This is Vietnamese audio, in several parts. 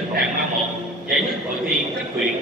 tỉnh Đảng 31 giải nhất hội thi các huyện.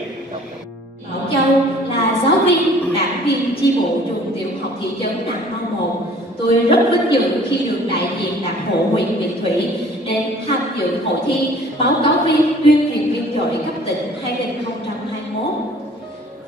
Bảo Châu là giáo viên, đảng viên chi bộ trường tiểu học thị trấn Đặng Mau 1. Tôi rất vinh dự khi được đại diện đảng bộ huyện Vị Thủy đến tham dự hội thi báo cáo viên tuyên truyền viên giỏi cấp tỉnh 2021.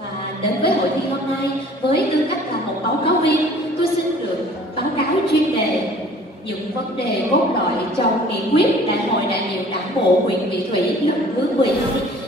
Và đến với hội thi hôm nay với tư cách là một báo cáo viên, tôi xin được báo cáo chuyên đề những vấn đề cốt lõi trong nghị quyết đại hội đại biểu đảng bộ huyện Vị Thủy lần thứ 12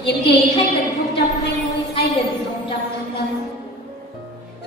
nhiệm kỳ 2020-2025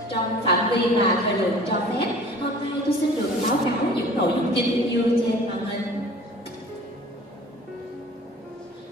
trong phạm vi mà thời lượng cho phép hôm nay tôi xin được báo cáo những nội dung chính như trên màn hình.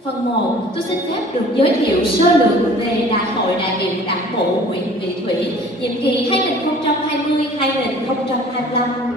Phần 1, tôi xin phép được giới thiệu sơ lược về Đại hội đại biểu Đảng bộ huyện Vị Thủy nhiệm kỳ 2020-2025.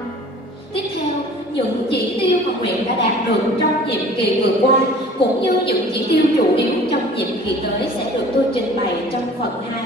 Tiếp theo, những chỉ tiêu mà huyện đã đạt được trong nhiệm kỳ vừa qua cũng như những chỉ tiêu chủ yếu trong nhiệm kỳ tới sẽ được tôi trình bày trong phần 2.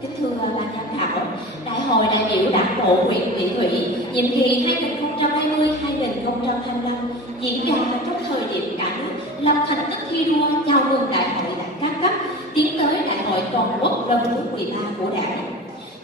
Kính thưa ban giám khảo, Đại hội đại biểu Đảng bộ huyện Vị Thủy nhiệm kỳ 2020-2025 diễn ra trong thời điểm cả nước lập thành tích thi đua chào mừng Đại hội đảng các cấp tiến tới Đại hội toàn quốc lần thứ 13 của Đảng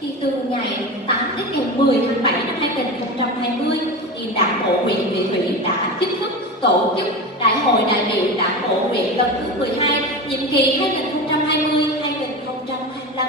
thì từ ngày 8 đến ngày 10 tháng 7 năm 2020 thì Đảng bộ huyện Vị Thủy đã chính tổ chức Đại hội đại biểu Đảng bộ huyện lần thứ 12 nhiệm kỳ 2020-2025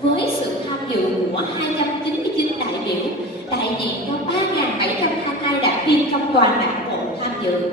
với sự tham dự của 299 đại biểu, đại diện cho 3.722 đảng viên trong toàn đảng bộ tham dự.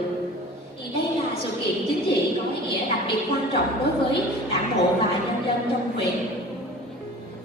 Thì đây là sự kiện chính trị có ý nghĩa đặc biệt quan trọng đối với đảng bộ và nhân dân trong huyện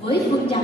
với phương châm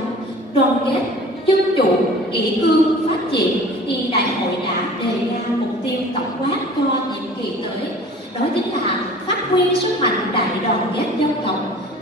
đoàn kết, dân chủ, kỷ cương, phát triển, thì đại hội đã đề ra mục tiêu tổng quát cho nhiệm kỳ tới. Đó chính là phát huy sức mạnh đại đoàn kết dân tộc,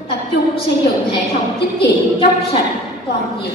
tập trung xây dựng hệ thống chính trị trong sạch, toàn diện,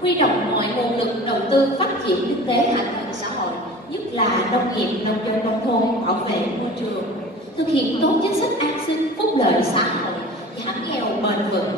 huy động mọi nguồn lực đầu tư phát triển kinh tế hạ tầng xã hội, nhất là nông nghiệp, nông dân, nông thôn, bảo vệ môi trường, thực hiện tốt chính sách an sinh, phúc lợi xã hội, giảm nghèo, bền vững.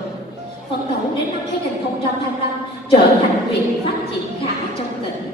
Phấn đấu đến năm 2025 trở thành huyện phát triển khá trong tỉnh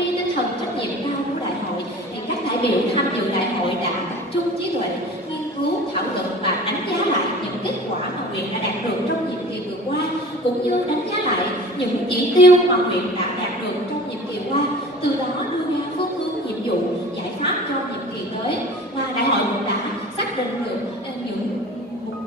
thì huy tinh thần trách nhiệm cao của đại hội, thì các đại biểu tham dự đại hội đã tập trung trí tuệ, nghiên cứu, thảo luận và đánh giá lại những kết quả mà huyện đã đạt được trong nhiệm kỳ vừa qua, cũng như đánh giá lại những chỉ tiêu mà huyện đã đạt được trong nhiệm kỳ qua, từ đó đưa ra phương hướng nhiệm vụ, giải pháp cho nhiệm kỳ tới và đại hội cũng đã xác định được ờ, những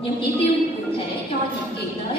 những chỉ tiêu cụ thể cho nhiệm kỳ tới.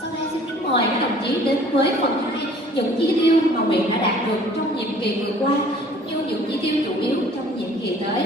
Sau đây xin kính mời các đồng chí đến với phần hai, những chỉ tiêu mà huyện đã đạt được trong nhiệm kỳ vừa qua cũng như những chỉ tiêu chủ yếu trong nhiệm kỳ tới.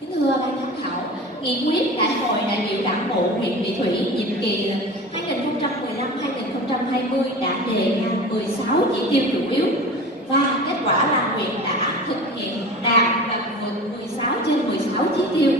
Kính thưa ban giám khảo, nghị quyết đại hội đại biểu đảng bộ huyện Vị Thủy nhiệm kỳ 2015-2020 đã đề ra 16 chỉ tiêu chủ yếu và kết quả là huyện đã thực hiện đạt và vượt 16 trên 16 chỉ tiêu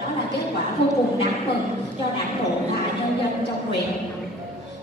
đó là kết quả vô cùng đáng mừng cho đảng bộ và nhân dân trong huyện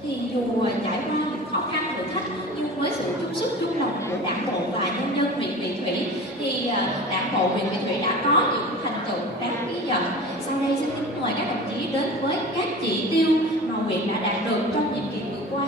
thì dù trải qua khó khăn, thử thách. Nhưng với sự chung sức chung lòng của đảng bộ và nhân dân huyện vị thủy, thì ờ, đảng bộ huyện vị thủy đã có những thành tựu đáng ghi nhận. Sau đây xin kính mời các đồng chí đến với các chỉ tiêu mà huyện đã đạt được trong nhiệm kỳ vừa qua.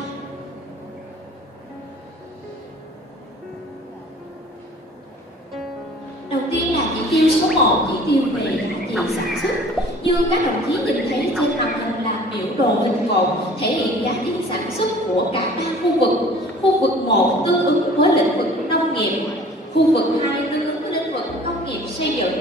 Đầu tiên là chỉ tiêu số 1 chỉ tiêu về giá trị sản xuất. Như các đồng chí nhìn thấy trên màn hình biểu đồ hình cột thể hiện giá trị sản xuất của cả ba khu vực. Khu vực 1 tương ứng với lĩnh vực nông nghiệp, khu vực 2 tương ứng với lĩnh vực công nghiệp xây dựng,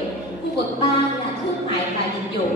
khu vực 3 là thương mại và dịch vụ.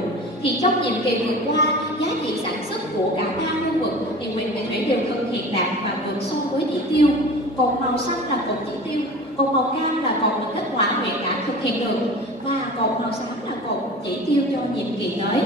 Thì trong nhiệm kỳ vừa qua, giá trị sản xuất của cả ba khu vực thì huyện Vị Thủy đều thực hiện đạt và vượt so với chỉ tiêu. Còn màu xanh là cột chỉ tiêu còn màu cam là cột một kết quả huyện đã thực hiện được, và cột màu xám là cột chỉ tiêu cho nhiệm kỳ tới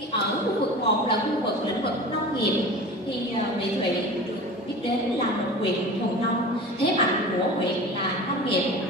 thì ở khu vực một là khu vực lĩnh vực nông nghiệp, thì à, vị thủy được biết đến là một huyện thuần nông. Thế mạnh của huyện là nông nghiệp.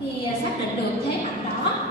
Thì à, xác định được thế mạnh đó.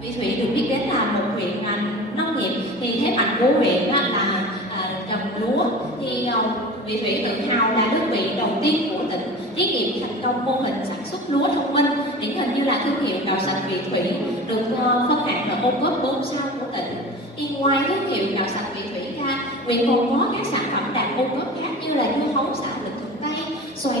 Vị Thủy được biết đến là một huyện ngành nông nghiệp thì thế mạnh của huyện á, là à, trồng lúa. Thì ờ, Vị Thủy tự hào là đơn vị đầu tiên của tỉnh. Thí nghiệm thành công mô hình sản xuất lúa thông minh điển hình như là thương hiệu gạo sạch vị thủy được ờ, phân hạng là ô cốp 4 sao của tỉnh. Thì ngoài thương hiệu gạo sạch vị thủy ra huyện còn có các sản phẩm đạt ô cốp khác như là dưa hấu xã lực thuận tây xoài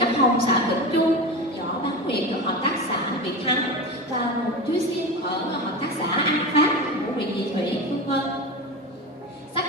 đất hồng xã vĩnh chu, giỏ bán huyện của hợp tác xã việt thắng và một chuối xiêm ở hợp tác xã an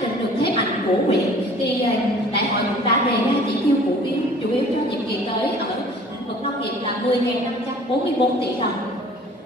định được thế mạnh của huyện, thì ờ, đại hội cũng đã đề ra chỉ tiêu phổ biến chủ yếu cho nhiệm kỳ tới ở lĩnh vực nông nghiệp là 10.544 tỷ đồng.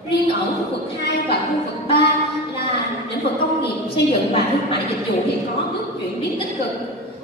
Riêng ở khu vực 2 và khu vực 3 là lĩnh vực công nghiệp, xây dựng và thương mại dịch vụ thì có bước chuyển biến tích cực.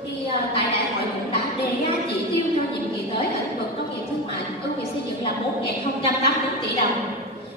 Thì ờ, tại đại hội cũng đã đề ra chỉ tiêu cho nhiệm kỳ tới ở lĩnh vực công nghiệp thương mại, công nghiệp xây dựng là 4.084 tỷ đồng.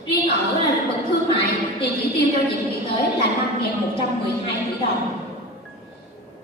Riêng ở lĩnh vực thương mại thì chỉ tiêu cho nhiệm kỳ tới là 5.112 tỷ đồng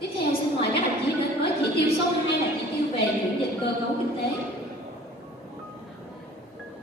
tiếp theo, xin mời các đồng chí đến với chỉ tiêu số 2 là chỉ tiêu về chuyển dịch cơ cấu kinh tế.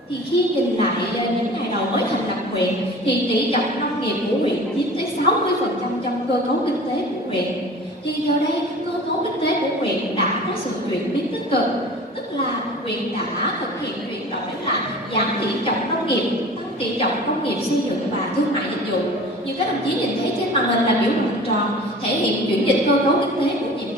Thì khi nhìn lại ờ, những ngày đầu mới thành lập huyện, thì tỷ trọng nông nghiệp của huyện chiếm tới 60% trong cơ cấu kinh tế của huyện. Thì giờ đây, cơ cấu kinh tế của huyện đã có sự chuyển biến tích cực, tức là huyện đã thực hiện chuyển đổi là giảm tỷ trọng nông nghiệp, tăng tỷ trọng công nghiệp xây dựng và thương mại dịch vụ như các đồng chí nhìn thấy trên màn hình là biểu hình tròn thể hiện chuyển dịch cơ cấu kinh tế của nhiệm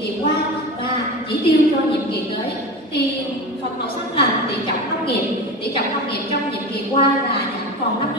kỳ qua và chỉ tiêu cho nhiệm kỳ tới. Thì phần màu xanh là tỷ trọng nông nghiệp tỷ trọng nông nghiệp trong nhiệm kỳ qua là giảm còn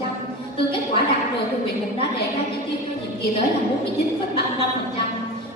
55,01% từ kết quả đạt được thì huyện cũng đã đề ra chỉ tiêu cho nhiệm kỳ tới là 49,35%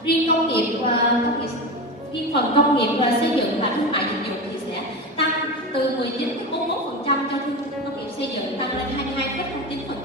riêng công nghiệp và công nghiệp riêng phần công nghiệp và xây dựng và thương mại dịch vụ thì sẽ tăng từ 19,41% cho thương công nghiệp xây dựng tăng lên 22,09%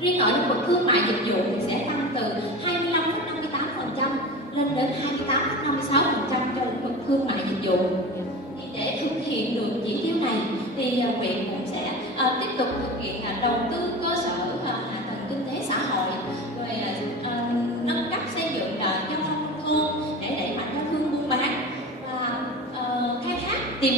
riêng ở lĩnh vực thương mại dịch vụ thì sẽ tăng từ 25,58% lên đến 28,56% cho lĩnh vực thương mại dịch vụ. Thì để thực hiện được chỉ tiêu này thì à, huyện cũng sẽ uh, tiếp tục thực hiện uh, đầu tư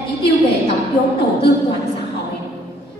là chỉ tiêu về tổng vốn đầu tư toàn xã hội.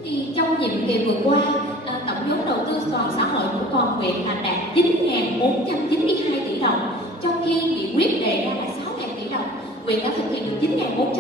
Thì trong nhiệm kỳ vừa qua à, tổng vốn đầu tư toàn xã hội của toàn huyện là đạt 9.492 tỷ đồng trong khi nghị quyết đề ra là 6.000 tỷ đồng. Huyện đã thực hiện được 9.492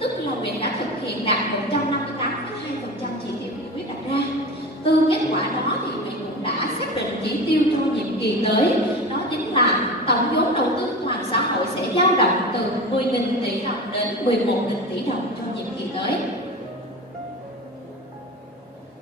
tức là huyện đã thực hiện đạt 158,2% chỉ tiêu nghị quyết đặt ra. Từ kết quả đó thì huyện cũng đã xác định chỉ tiêu cho nhiệm kỳ tới 11 tỷ đồng trong nhiệm kỳ tới.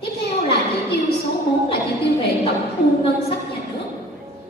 Tiếp theo là chỉ tiêu số 4 là chỉ tiêu về tổng thu ngân sách nhà nước.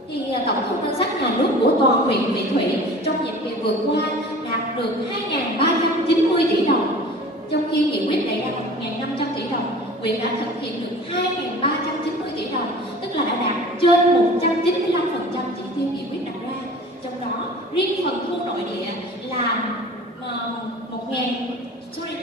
Thì à, tổng thu ngân sách nhà nước của toàn huyện Mỹ Thủy trong nhiệm kỳ vừa qua đạt được 2.390 tỷ đồng, trong khi nghị quyết đề ra 1.500 tỷ đồng, huyện đã thực hiện được 2.390 tỷ đồng, tức là đã đạt trên 195% chỉ tiêu nghị quyết đặt ra. Trong đó, riêng phần thu nội địa là Ờ, một, 1.000 sorry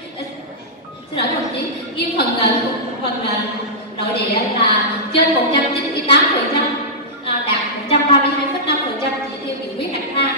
xin lỗi đồng chí. Riêng phần uh, phần uh, nội địa là trên 198 phần trăm đạt 132,5% chỉ tiêu nghị quyết đặt ra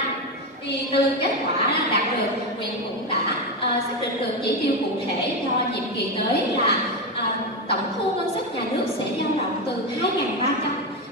thì từ kết quả đạt được huyện cũng đã uh, xác định được chỉ tiêu cụ thể cho nhiệm kỳ tới là uh, tổng thu ngân sách nhà nước sẽ dao động từ 2.300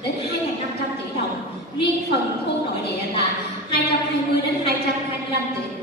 đến 2.500 tỷ đồng. Riêng phần thu nội địa là 220 đến 225 tỷ 50 tỷ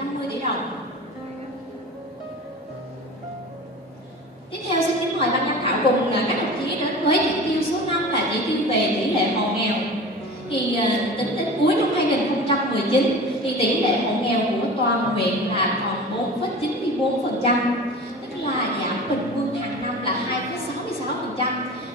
đồng tiếp theo xin kính mời ban giám khảo cùng à, các đồng chí đến với chỉ tiêu số 5 là chỉ tiêu về tỷ lệ hộ nghèo. Thì à, tính đến cuối năm 2019 thì tỷ lệ hộ nghèo của toàn huyện là còn 4,94%, tức là giảm bình quân hàng năm là 2,66%,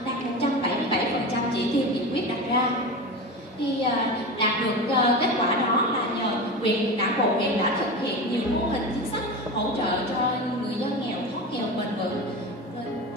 đạt 177% chỉ tiêu nghị quyết đặt ra. Thì à, đạt được kết quả đó huyện đảng bộ em đã thực hiện nhiều mô hình chính sách hỗ trợ cho người dân nghèo thoát nghèo bền vững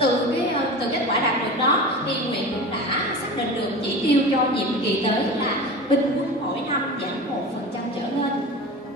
từ cái ờ, từ kết quả đạt được đó thì huyện cũng đã xác định được chỉ tiêu cho nhiệm kỳ tới là bình quân mỗi năm giảm một phần trăm trở lên.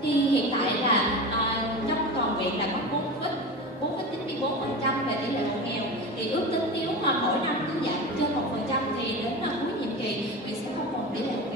Thì hiện tại là à, trong toàn huyện là có 4 4,94% về tỷ lệ hộ nghèo thì ước tính nếu mà mỗi năm cứ giảm trên một phần trăm thì đến năm cuối nhiệm kỳ huyện sẽ không còn tỷ lệ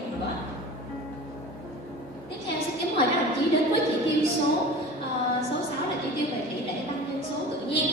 đến với chỉ tiêu số uh, số 6 là chỉ tiêu về tỷ lệ tăng dân số tự nhiên.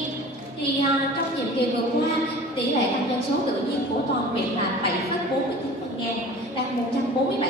Thì uh, trong nhiệm kỳ vừa qua, tỷ lệ tăng dân số tự nhiên của toàn huyện là 7,49 phần ngàn, đạt 147,12%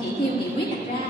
chỉ tiêu nghị quyết đặt ra.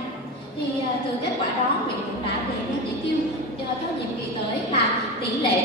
Thì uh, từ kết quả đó, huyện cũng đã đề ra chỉ tiêu uh, cho nhiệm kỳ tới là tỷ lệ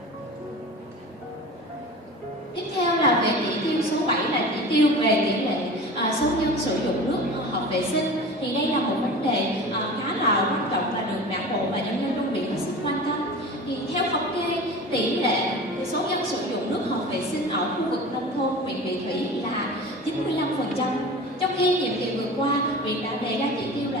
khi nhiệm kỳ vừa qua huyện đã đề ra chỉ tiêu là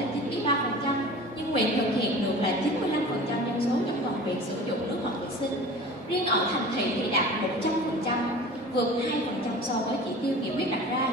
93% nhưng huyện thực hiện được là 95% dân số trong toàn huyện sử dụng nước hợp vệ sinh. Riêng ở thành thị thì đạt 100% vượt 2% so với chỉ tiêu nghị quyết đặt ra.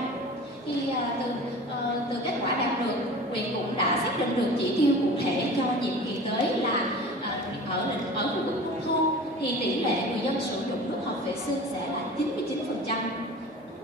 Thì à, từ uh, từ kết quả đạt được huyện cũng đã xác định được chỉ tiêu cụ thể cho nhiệm kỳ tới là à, ở lĩnh ở khu vực nông thôn thì tỷ lệ người dân sử dụng nước hợp vệ sinh sẽ là 99%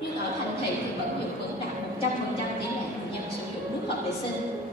nhưng ở thành thị thì vẫn giữ vẫn đạt 100% tỷ lệ người dân sử dụng nước hợp vệ sinh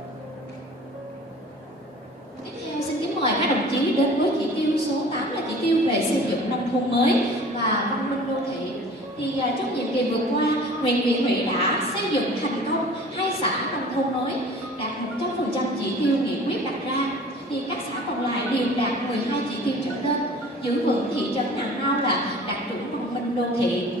Tiếp theo xin kính mời các đồng chí đến với chỉ tiêu số 8 là chỉ tiêu về xây dựng nông thôn mới và văn minh đô thị. Thì à, trong nhiệm kỳ vừa qua, huyện Vị huyện đã xây dựng thành công hai xã nông thôn mới đạt 100% chỉ tiêu nghị quyết đặt ra. Thì các xã còn lại đều đạt 12 chỉ tiêu trở lên, giữ vững thị trấn Nàng Ngao là đạt chuẩn văn minh đô thị.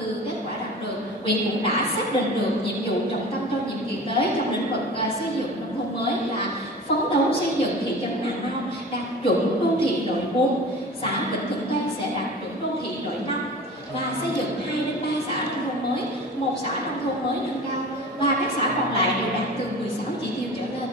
Từ kết quả đạt được, huyện cũng đã xác định được nhiệm vụ trọng tâm trong nhiệm kỳ tới trong lĩnh vực uh, xây dựng nông thôn mới là phấn đấu xây dựng thị trấn Nà Non đạt chuẩn đô thị loại 4, xã Vĩnh Thượng Tân sẽ đạt chuẩn đô thị loại 5 và xây dựng 2 đến 3 xã nông thôn mới, một xã nông thôn mới nâng cao và các xã còn lại đều đạt từ 16 chỉ tiêu trở lên.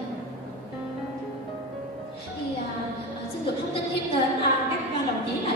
Thì uh, xin được thông tin thêm đến uh, các đồng chí là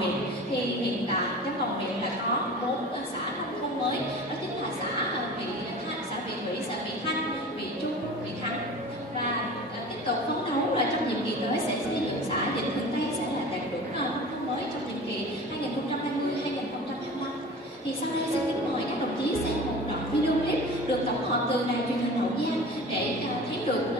trong toàn thì hiện tại trong Ngọc huyện là có bốn xã nông thôn mới, đó chính là xã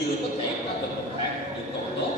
vừa có thể qua gần một tháng vẫn còn tốt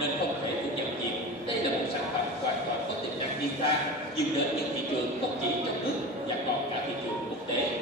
nên không thể phủ nhận việc đây là một sản phẩm hoàn toàn có tiềm năng đi xa dừng đến những thị trường không chỉ trong nước và còn cả thị trường quốc tế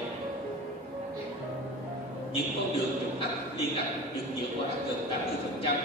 những con đường trục ấp liên ấp được nhựa qua gần 80%.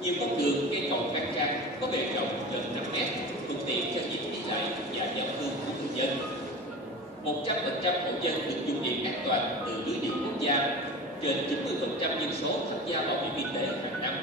Nhiều con đường cây cầu khang trang có bề rộng gần 5 mét, thuận tiện cho việc đi lại và giao thương của người dân. 100% hộ dân được dùng điện an toàn từ lưới điện quốc gia, trên 90% dân số tham gia bảo hiểm y tế hàng năm.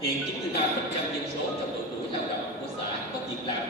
Hiện 93% dân số trong độ tuổi lao động của xã có việc làm.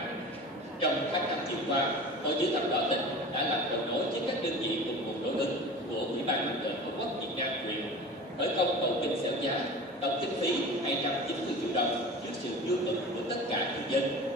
Trong các năm vừa qua, Hội chữ thập đỏ tỉnh đã làm cầu nối với các đơn vị cùng nguồn nỗ lực của Ủy ban Mặt trận Tổ quốc Việt Nam huyện khởi công cầu kinh xẻo giá tổng kinh phí 290 triệu đồng trước sự vui mừng của tất cả người dân.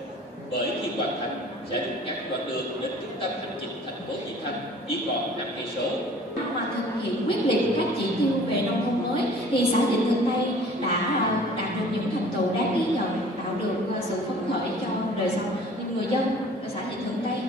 Bởi khi hoàn thành sẽ rút ngắn đoạn đường đến trung tâm hành chính thành phố Vị Thanh chỉ còn 5 cây số. Mà thực hiện quyết liệt các chỉ tiêu về nông thôn mới thì xã Vĩnh Thượng Tây đã ờ, đạt được những thành tựu đáng ghi nhận, tạo được ờ, sự phấn khởi cho đời sống người dân ở xã Vĩnh Thượng Tây.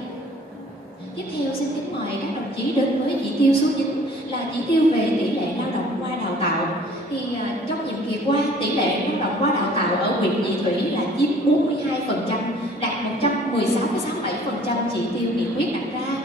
Tiếp theo xin kính mời các đồng chí đến với chỉ tiêu số 9 là chỉ tiêu về tỷ lệ lao động qua đào tạo. Thì ờ, trong nhiệm kỳ qua, tỷ lệ lao động qua đào tạo ở huyện Nhị Thủy là chiếm 42%, đạt 116,67% chỉ tiêu nghị quyết đặt ra.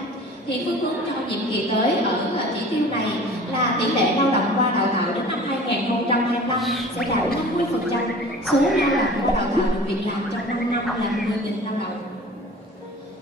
Thì phương hướng cho nhiệm kỳ tới ở chỉ tiêu này là tỷ lệ lao động qua đào tạo đến năm 2025 sẽ đạt 50%, số lao động qua đào tạo được việc làm trong 5 năm là 10.000 lao động.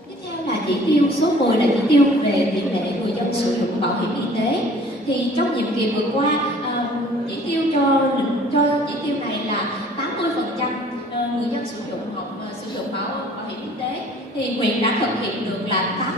Tiếp theo là chỉ tiêu số 10 là chỉ tiêu về tỷ lệ người dân sử dụng bảo hiểm y tế. Thì trong nhiệm kỳ vừa qua ờ, chỉ tiêu cho cho chỉ tiêu này là 80 phần trăm ờ, người dân sử dụng hoặc ờ, sử dụng bảo bảo hiểm y tế thì huyện đã thực hiện được là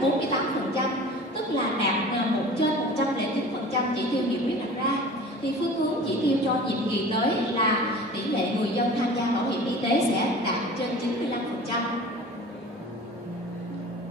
87,48 phần trăm tức là đạt một trên 109 phần trăm chỉ tiêu nghị quyết đặt ra thì phương hướng chỉ tiêu cho nhiệm kỳ tới là tỷ lệ người dân tham gia bảo hiểm y tế sẽ đạt trên 95 phần trăm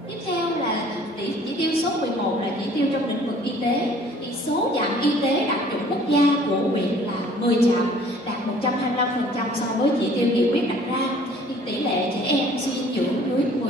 Tiếp theo là chỉ, chỉ tiêu số 11 là chỉ tiêu trong lĩnh vực y tế. Thì số trạm y tế đạt chuẩn quốc gia của huyện là 10 trạm, đạt 125% so với chỉ tiêu nghị quyết đặt ra. Thì tỷ lệ trẻ em suy dinh dưỡng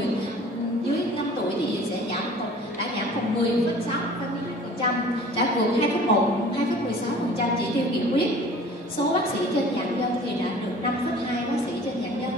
dưới 10 dưới 5 tuổi thì sẽ giảm còn đã giảm còn 10,6 đã vượt 2,1 2,16% chỉ tiêu nghị quyết. Số bác sĩ trên dạng dân thì đã được 5,2 bác sĩ trên dạng dân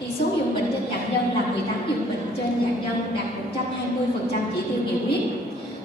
thì số giường bệnh trên dạng dân là 18 giường bệnh trên dạng dân đạt 120 phần trăm chỉ tiêu nghị quyết.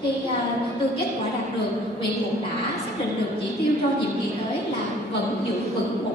Thì à, từ kết quả đạt được, huyện cũng đã xác định được chỉ tiêu cho nhiệm kỳ tới là vẫn giữ vững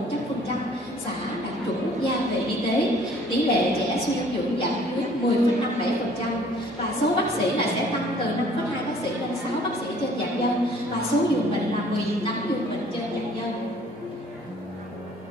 100% xã đạt chuẩn quốc gia về y tế, tỷ lệ trẻ suy dinh dưỡng giảm dưới 10,57% và số bác sĩ là sẽ tăng từ 5,2 bác sĩ lên 6 bác sĩ trên dạng dân và số giường bệnh là 18 giường bệnh trên dạng dân.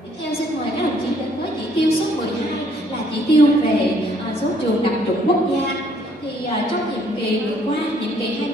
Tiếp theo xin mời các đồng chí đến với chỉ tiêu số 12 là chỉ tiêu về uh, số trường đặc chuẩn quốc gia. Thì uh, trong nhiệm kỳ vừa qua, nhiệm kỳ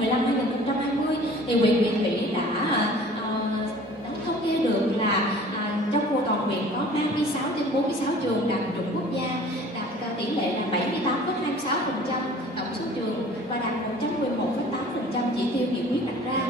2015-2020 thì huyện Vị Thủy đã uh, thống kê được là uh, trong khu toàn huyện có 36 trên 46 trường đạt chuẩn quốc gia, đạt uh, tỷ lệ là 78,26% tổng số trường và đạt 111,8% chỉ tiêu nghị quyết đặt ra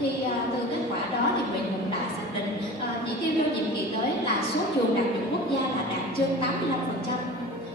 thì à, từ kết quả đó thì huyện cũng đã xác định à, chỉ tiêu cho nhiệm kỳ tới là số trường đạt chuẩn quốc gia là đạt trên 85%.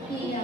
thì à,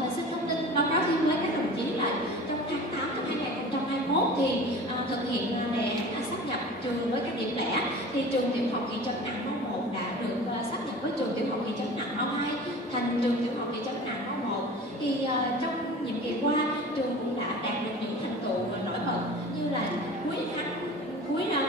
à, xin thông tin báo cáo thêm với các đồng chí là trong tháng 8 năm 2021 thì à, thực hiện à, đề án à, sắp nhập trường với các điểm lẻ thì trường tiểu học thị trấn nặng Mão 1 đã được sắp nhập với trường tiểu học thị trấn nặng Mão 2 thành trường tiểu học thị trấn thì uh, ờ, trong nhiệm kỳ qua trường cũng đã đạt được những thành tựu nổi bật như là cuối tháng cuối năm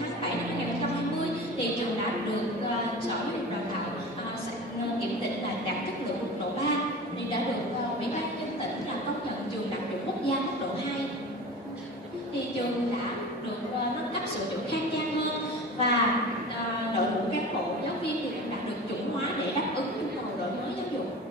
tháng 7 năm 2020 thì trường đã được uh, sở giáo dục đào tạo uh, kiểm định là đạt chất lượng mức độ 3 thì đã được uh, ủy ban nhân tỉnh là công nhận trường đạt chuẩn quốc gia mức độ 2 thì trường đã được uh, nâng cấp sử dụng khang trang hơn và uh, đội ngũ cán bộ giáo viên thì cũng đạt được chuẩn hóa để đáp ứng nhu cầu đổi mới giáo dục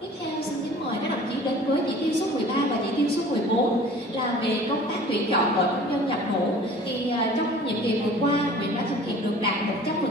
Tiếp theo xin kính mời các đồng chí đến với chỉ tiêu số 13 và chỉ tiêu số 14 là về công tác tuyển chọn đội công nhân nhập ngũ. Thì uh, trong nhiệm kỳ vừa qua, huyện đã thực hiện được đạt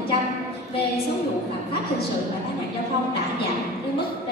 100% về số vụ phạm pháp hình sự và tai nạn giao thông đã giảm đến mức uh,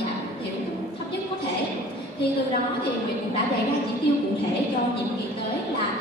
giảm thiểu thấp nhất có thể. Thì từ đó thì huyện cũng đã đề ra chỉ tiêu cụ thể cho nhiệm kỳ tới là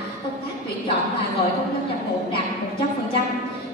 chọn và gọi công dân nhập ngũ đạt 100%,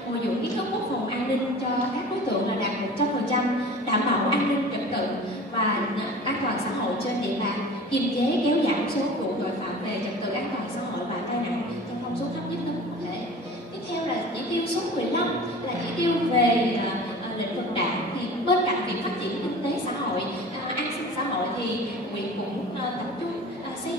bồi dưỡng kiến thức quốc phòng an ninh cho các đối tượng là đạt 100%, đảm bảo an ninh trật tự và an toàn xã hội trên địa bàn, kiềm chế kéo giảm số vụ tội phạm về trật tự an toàn xã hội và tai nạn trong thông số thấp nhất có thể. Tiếp theo là chỉ tiêu số 15 là chỉ tiêu về uh, lĩnh vực đảng. Thì bên cạnh việc phát triển kinh tế xã hội, uh, an sinh xã hội thì huyện cũng uh, tập trung xây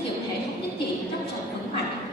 dựng hệ thống chính trị trong sạch vững mạnh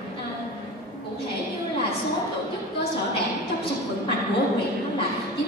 cụ thể như là số tổ chức cơ sở đảng trong sạch vững mạnh của huyện đó là 9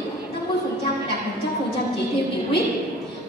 50% đạt 100% chỉ tiêu nghị quyết.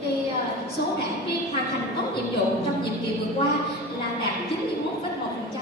Thì ờ, số đảng viên hoàn thành tốt nhiệm vụ trong nhiệm kỳ vừa qua là đạt 91,1%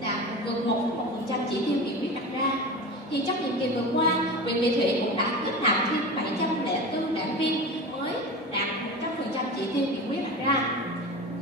đạt vượt 1,1% chỉ tiêu nghị quyết đặt ra. Thì trong nhiệm kỳ vừa qua huyện Vị Thủy cũng đã kết nạp thêm 704 đảng viên mới đạt 100% chỉ tiêu nghị quyết đặt ra.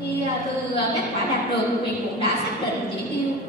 Thì ờ, từ ờ, kết quả đạt được huyện cũng đã xác định chỉ tiêu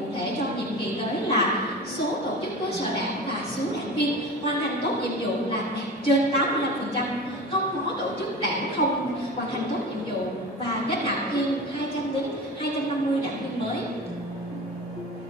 trong nhiệm kỳ tới là số tổ chức cơ sở đảng và số đảng viên hoàn thành tốt nhiệm vụ là đạt trên 85%, không có tổ chức đảng không hoàn thành tốt nhiệm vụ và kết nạp thêm 200 đến 250 đảng viên mới.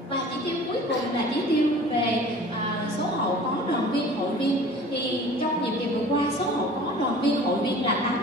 Và chỉ tiêu cuối cùng là chỉ tiêu về à, số hộ có đoàn viên hội viên. Thì trong nhiệm kỳ vừa qua số hộ có đoàn viên hội viên là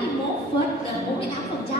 814,8%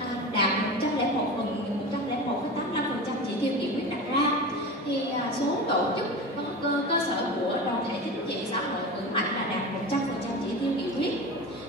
à, đạt 101% phần 101,85% chỉ tiêu nghị quyết đặt ra thì à, số tổ chức có cơ, cơ sở của đoàn thể chính trị xã hội vững mạnh là đạt 100% chỉ tiêu nghị quyết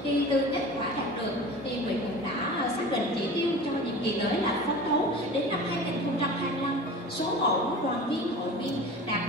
thì từ kết quả đạt được thì huyện cũng đã à, xác định chỉ tiêu cho nhiệm kỳ tới là phấn đấu đến năm 2025 số hộ đoàn viên hội viên đạt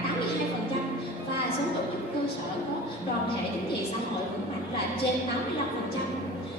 82% và số tổ chức cơ sở có đoàn thể chính trị xã hội vững mạnh là trên 85%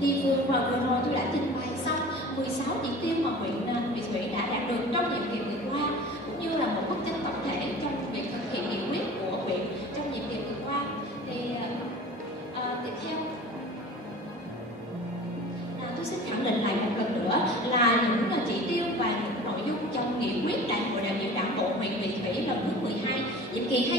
thì vừa vừa rồi tôi đã trình bày xong 16 chỉ tiêu mà huyện à, huyện đã đạt được trong nhiệm kỳ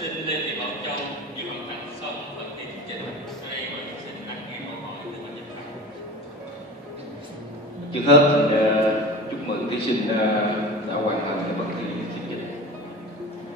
sinh Lê Thị Bảo Châu vừa hoàn thành xong phần thi thuyết trình. Sau đây mời thí sinh đăng ký câu hỏi từ ban giám khảo. trước hết thì ờ, chúc mừng thí sinh ờ, đã hoàn thành cái phần thi thuyết trình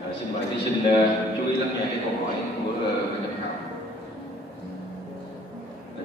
Ờ, xin mời thí sinh ờ, chú ý lắng nghe cái câu hỏi của ban giám khảo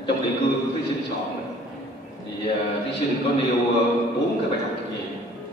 trong đề cương thí sinh chọn thì thí sinh có nêu ờ, bốn cái bài học gì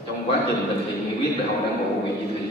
trong quá trình thực hiện nghị quyết đại hội đảng bộ huyện Vị Thủy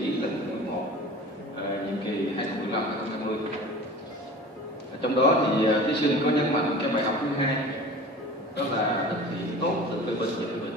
15 2020 trong đó thì à, thí sinh có nhấn mạnh cái bài học thứ hai, đó là thực hiện tốt từ phê bình và phê bình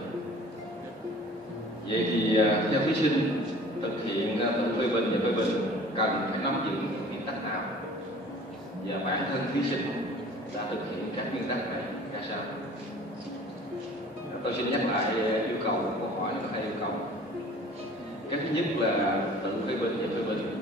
vậy thì à, theo thí sinh, thực hiện à, từ phê bình và phê bình cần phải nắm giữ nguyên tắc nào? Và bản thân thí sinh đã thực hiện các nguyên tắc này ra sao? Tôi xin nhắc lại yêu cầu của câu hỏi là hai yêu cầu cái thứ nhất là tự phê bình và phê bình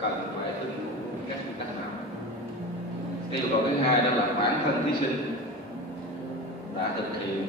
cần phải tuân thủ các quy tắc nào? Cái yêu cầu thứ hai đó là bản thân thí sinh đã thực hiện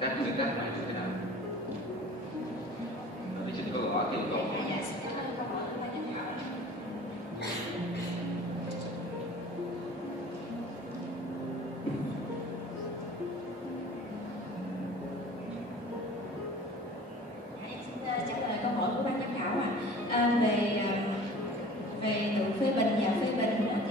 các quy tắc này như thế nào?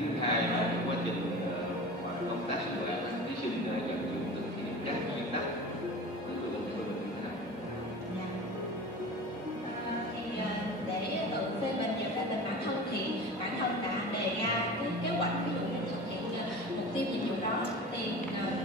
thứ hai là quá trình ờ, mà công tác của án thí sinh đã dần dần thực hiện các nguyên tắc. Từ bình thường như thế này dạ. à, thì ờ, để ờ, tự phê bình nhận ra bản thân thì bản thân đã đề ra cái kế hoạch, ví dụ như thực hiện mục tiêu nhiệm vụ đó, thì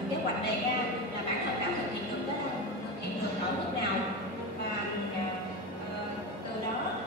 kế hoạch đề ra là bản thân đã thực hiện được tới đâu thực hiện được ở mức nào. Và từ đó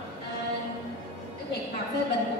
cái việc mà phê bình